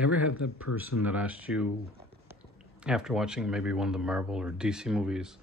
Ever have that person that asked you after watching maybe one of the Marvel or DC movies,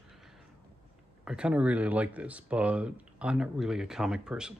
I kind of really like this, but I'm not really a comic person.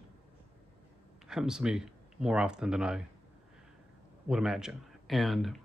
Happens to me more often than I would imagine. And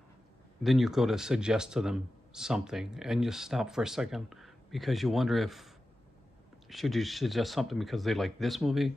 then you go to suggest to them something and you stop for a second because you wonder if should you suggest something because they like this movie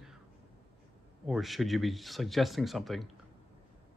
or should you be suggesting something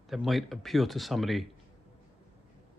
that might appeal to somebody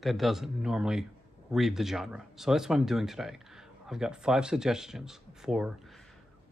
that doesn't normally read the genre. So that's what I'm doing today. I've got five suggestions for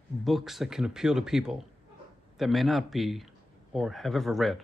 books that can appeal to people that may not be or have ever read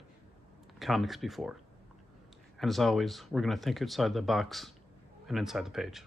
comics before. And as always, we're going to think outside the box and inside the page.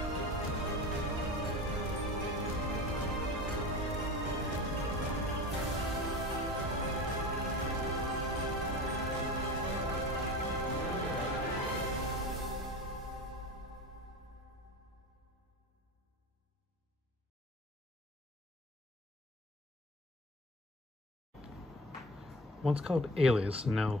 Once called Alias, and now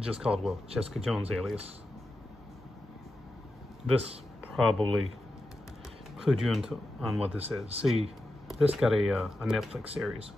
just called, well, Jessica Jones Alias. This probably clued you into on what this is. See, this got a, uh, a Netflix series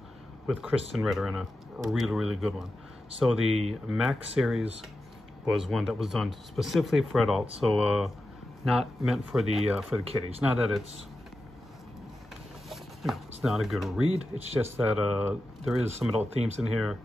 with Krysten Ritter and a really, really good one. So the Max series was one that was done specifically for adults, so uh, not meant for the uh, for the kiddies. Not that it's you know, it's not a good read. It's just that uh, there is some adult themes in here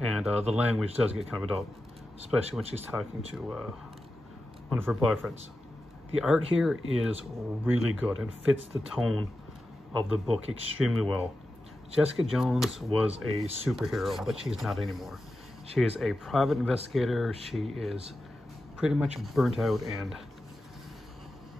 and uh, the language does get kind of adult, especially when she's talking to uh, one of her boyfriends. The art here is really good and fits the tone of the book extremely well. Jessica Jones was a superhero, but she's not anymore. She is a private investigator. She is pretty much burnt out and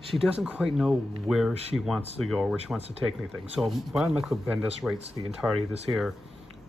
she doesn't quite know where she wants to go or where she wants to take anything. So Brian Michael Bendis writes the entirety of this here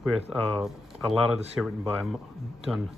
with uh, a lot of this here written by, done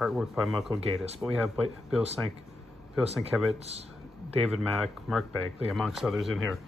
artwork by Michael Gaydos, but we have Bill Sank, Bill Sienkiewicz, David Mack, Mark Bagley, amongst others in here.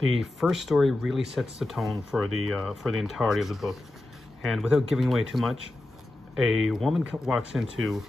The first story really sets the tone for the uh, for the entirety of the book, and without giving away too much, a woman walks into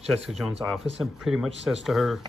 Jessica Jones' office and pretty much says to her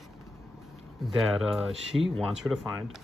that uh, she wants her to find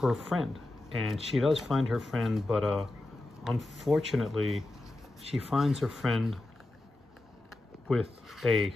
her friend, and she does find her friend, but uh, unfortunately, she finds her friend with a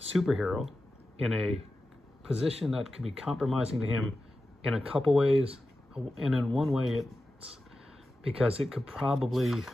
superhero in a position that could be compromising to him in a couple ways. And in one way, it's because it could probably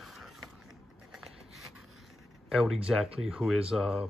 out exactly who his uh,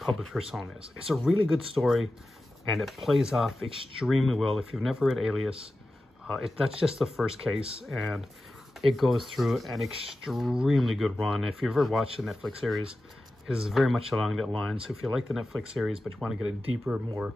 public persona is. It's a really good story and it plays off extremely well. If you've never read Alias, uh, it, that's just the first case. And it goes through an extremely good run. If you've ever watched the Netflix series, it is very much along that line. So if you like the Netflix series, but you want to get a deeper, more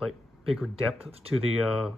like bigger depth to the uh,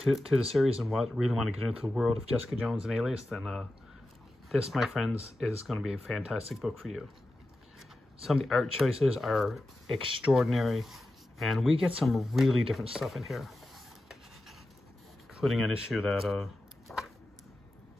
to, to the series and what really want to get into the world of Jessica Jones and Alias, then uh, this, my friends, is going to be a fantastic book for you. Some of the art choices are extraordinary, and we get some really different stuff in here, including an issue that uh,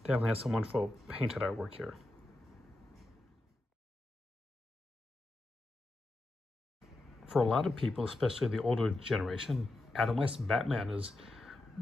Definitely has some wonderful painted artwork here. For a lot of people, especially the older generation, Adam West Batman is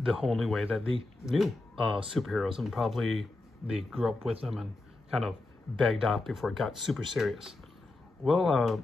the only way that the new uh, superheroes and probably they grew up with them and kind of begged off before it got super serious. Well, uh,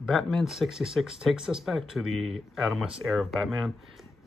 Batman 66 takes us back to the Adam West era of Batman,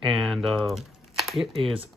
and uh, it is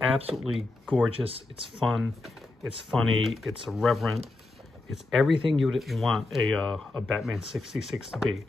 absolutely gorgeous. It's fun. It's funny. It's irreverent. It's everything you would want a, uh, a Batman 66 to be.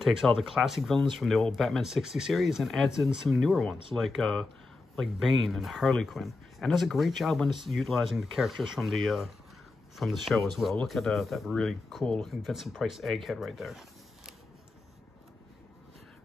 Takes all the classic villains from the old Batman 60 series and adds in some newer ones like uh, like Bane and Harley Quinn. And does a great job when it's utilizing the characters from the uh, from the show as well. Look at uh, that really cool looking Vincent Price egghead right there.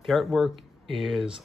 The artwork is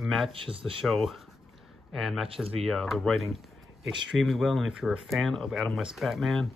matches the show and matches the uh, the writing extremely well. And if you're a fan of Adam West Batman,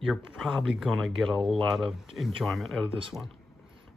you're probably gonna get a lot of enjoyment out of this one.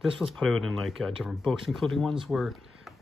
This was put out in like uh, different books, including ones where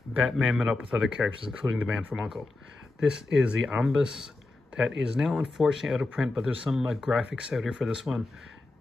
Batman met up with other characters, including the man from Uncle. This is the omnibus that is now unfortunately out of print, but there's some uh, graphics out here for this one.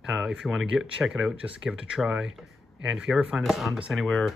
Uh, if you want to get check it out, just give it a try. And if you ever find this omnibus anywhere,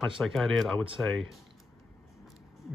much like I did, I would say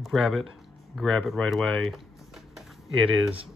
grab it, grab it right away. It is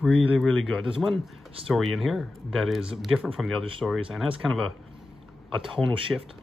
really, really good. There's one story in here that is different from the other stories and has kind of a, a tonal shift,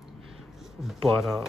but uh,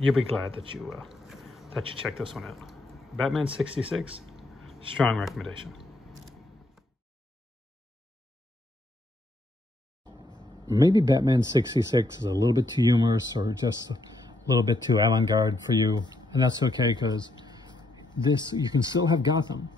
you'll be glad that you uh, that you check this one out. Batman 66, strong recommendation. Maybe Batman 66 is a little bit too humorous or just a little bit too avant-garde for you, and that's okay because this you can still have Gotham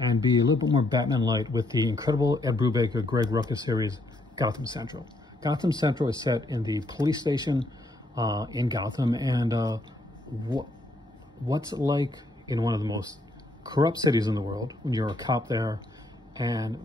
and be a little bit more Batman light with the incredible Ed Brubaker, Greg Rucka series, Gotham Central. Gotham Central is set in the police station uh, in Gotham, and uh, what what's it like in one of the most corrupt cities in the world when you're a cop there, and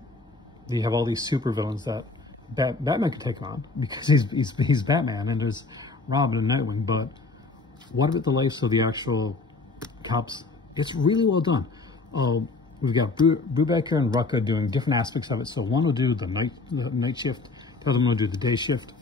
you have all these supervillains that Bat Batman can take him on because he's he's he's Batman, and there's Robin and Nightwing. But what about the lives of the actual cops? It's really well done. Uh, We've got Brubaker and Rucka doing different aspects of it. So one will do the night the night shift, the other one will do the day shift.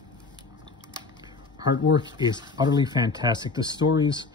Artwork is utterly fantastic. The stories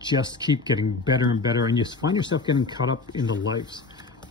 just keep getting better and better, and you just find yourself getting caught up in the lives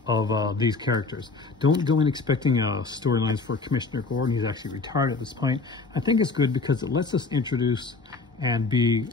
of uh, these characters. Don't go in expecting uh, storylines for Commissioner Gordon. He's actually retired at this point. I think it's good because it lets us introduce and be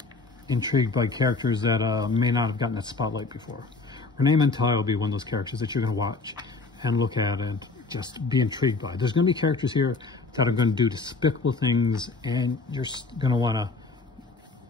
intrigued by characters that uh, may not have gotten that spotlight before. Renee Montoya will be one of those characters that you're going to watch and look at and just be intrigued by. There's going to be characters here that are going to do despicable things and you're going to want to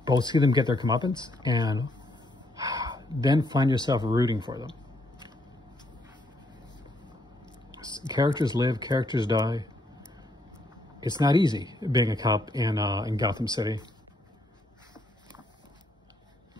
both see them get their comeuppance and then find yourself rooting for them. Characters live, characters die. It's not easy being a cop in, uh, in Gotham City,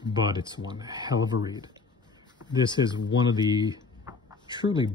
but it's one hell of a read. This is one of the truly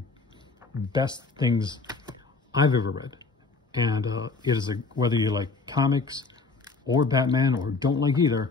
best things I've ever read. And uh, it is a, whether you like comics or Batman or don't like either,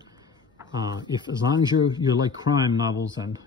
uh, if as long as you you like crime novels, and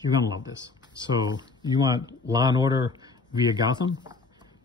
you're gonna love this. So you want Law and Order via Gotham,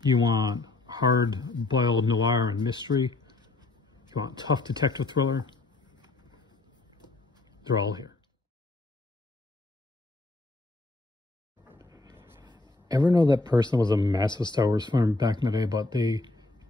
you want hard-boiled noir and mystery, you want tough detective thriller. They're all here. Ever know that person was a massive Star Wars fan back in the day, but they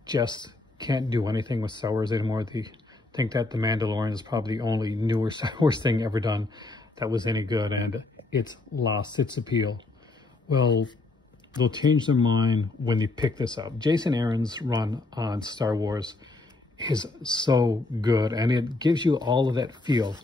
just can't do anything with Star Wars anymore? They think that The Mandalorian is probably the only newer Star Wars thing ever done that was any good, and it's lost its appeal. Well, they'll change their mind when they pick this up. Jason Aaron's run on Star Wars is so good, and it gives you all of that feel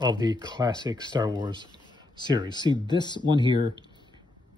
of the classic Star Wars series. See, this one here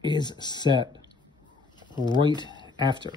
is set right after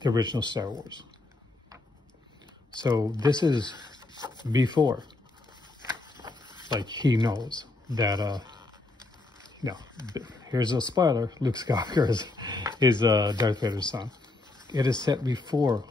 the original Star Wars. So this is before, like he knows that, uh, know, here's a spoiler, Luke Skywalker is, is uh, Darth Vader's son. It is set before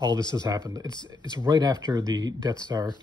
all this has happened. It's, it's right after the Death Star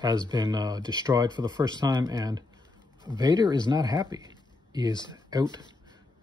has been uh, destroyed for the first time and Vader is not happy He is out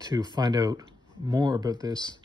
to find out more about this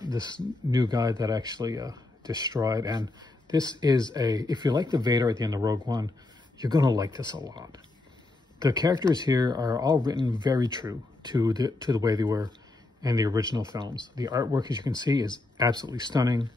this new guy that actually uh, destroyed. And this is a, if you like the Vader at the end of Rogue One, you're going to like this a lot. The characters here are all written very true to the, to the way they were in the original films. The artwork, as you can see, is absolutely stunning,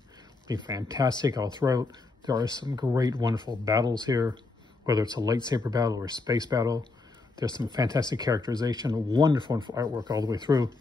be fantastic all throughout. There are some great, wonderful battles here, whether it's a lightsaber battle or a space battle. There's some fantastic characterization, wonderful artwork all the way through.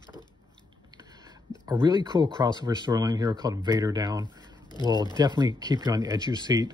A really cool crossover storyline here called Vader Down will definitely keep you on the edge of your seat.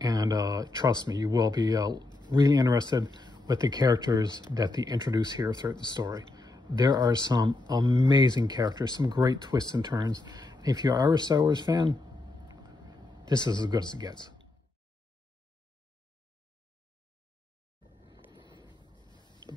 And uh, trust me, you will be uh, really interested with the characters that they introduce here throughout the story. There are some amazing characters, some great twists and turns. If you are a Star Wars fan, this is as good as it gets.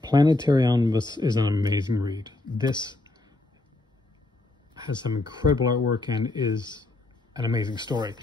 Planetary Omnibus is an amazing read. This has some incredible artwork and is an amazing story.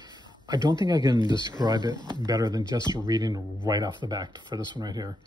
I don't think I can describe it better than just reading right off the bat for this one right here,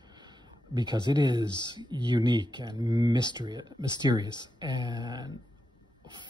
because it is unique and mystery, mysterious and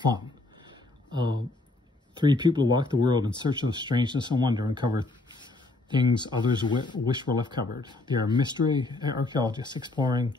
fun. Um, three people walk the world in search of strangeness and wonder uncover things others wish were left covered. They are mystery archaeologists exploring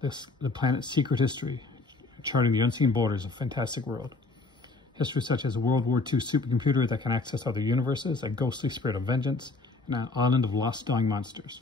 this the planet's secret history, charting the unseen borders of fantastic world. History such as a World War II supercomputer that can access other universes, a ghostly spirit of vengeance, and an island of lost dying monsters.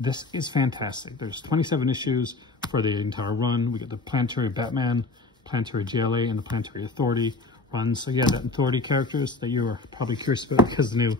This is fantastic. There's 27 issues for the entire run. We get the Planetary Batman, Planetary JLA, and the Planetary Authority runs. So yeah, that Authority characters that you are probably curious about because the new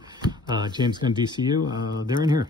uh, James Gunn DCU, uh, they're in here.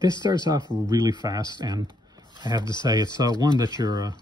This starts off really fast, and I have to say it's uh, one that you're uh,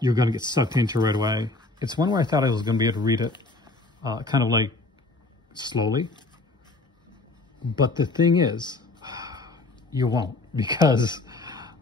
you're going to get sucked into right away. It's one where I thought I was going to be able to read it uh, kind of like slowly. But the thing is, you won't because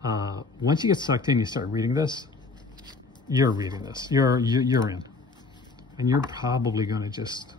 uh, once you get sucked in, you start reading this, you're reading this. You're, you're in. And you're probably going to just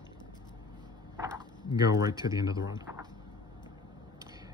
go right to the end of the run.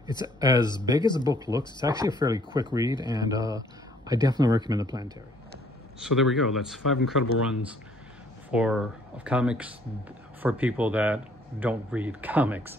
It's as big as the book looks. It's actually a fairly quick read, and uh, I definitely recommend the Planetary. So there we go. That's five incredible runs for of comics for people that don't read comics.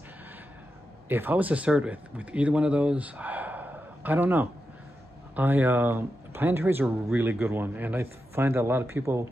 If I was to start with, with either one of those, I don't know. I uh, Planetary is a really good one, and I find that a lot of people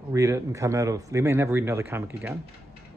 read it and come out of they may never read another comic again,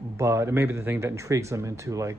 but it may be the thing that intrigues them into like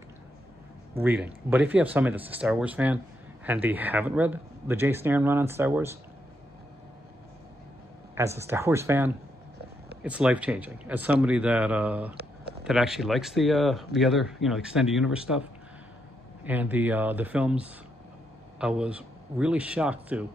reading. But if you have somebody that's a Star Wars fan and they haven't read the Jason Aaron run on Star Wars, as a Star Wars fan, it's life changing. As somebody that uh, that actually likes the uh, the other you know extended universe stuff and the uh, the films, I was really shocked to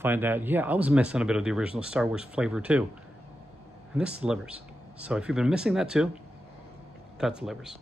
find that yeah I was missing a bit of the original Star Wars flavor too, and this delivers. So if you've been missing that too, that delivers.